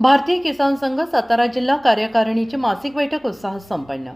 भारतीय किसान संघ सातारा जिल्हा कार्यकारिणीची मासिक बैठक उत्साहात संपन्न.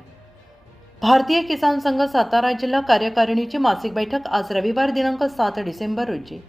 भारतीय किसान संघ सातारा जिल्हा कार्यकारिणीची मासिक बैठक आज रविवार दिनांक सात डिसेंबर रोजी.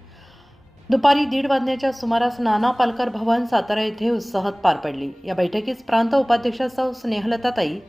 दुपारी दीड वाजण्याच्या सुमारास नाना पालकर भवन सातारा येथे उत्साहात पार पडली. या बैठकीस प्रांत उपाध्यक्ष सौ स्नेहलताताई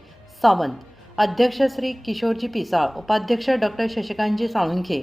सावंत अध्यक्ष श्री किशोरजी पिसाळ उपाध्यक्ष डॉक्टर शशिकांतजी साळुंखे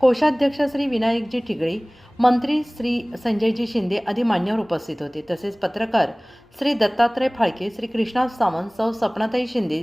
कोषाध्यक्ष श्री विनायकजी ठिगळे मंत्री श्री संजयजी शिंदे आदी मान्यवर उपस्थित होते. तसेच पत्रकार श्री दत्तात्रय फाळके श्री कृष्णा सावंत सौ सपनाताई शिंदे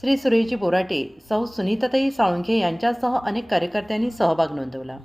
श्री सुरेशजी बोराटे सौ सुनीताताई साळुंखे यांच्यासह अनेक कार्यकर्त्यांनी सहभाग नोंदवला.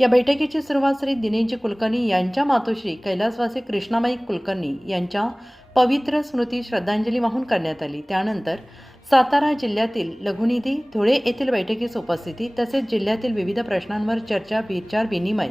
या बैठकीची सुरुवात श्री दिनेशजी कुलकर्णी यांच्या मातोश्री कैलासवासी कृष्णामाई कुलकर्णी यांच्या पवित्र स्मृती श्रद्धांजली वाहून करण्यात आली. त्यानंतर सातारा जिल्ह्यातील लघुनिधी धुळे येथील बैठकीस उपस्थिती तसेच जिल्ह्यातील विविध प्रश्नांवर चर्चा विचार विनिमय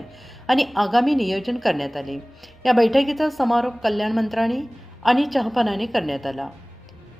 आणि आगामी नियोजन करण्यात आले. या बैठकीचा समारोप कल्याण मंत्र्यांनी आणि चहपनाने करण्यात आला.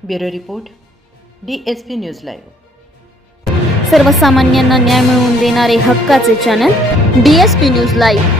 Bureau report D S P news live. सर्वसामान्यांना न्याय मिळवून देणारे हक्काचे channel D S P news live.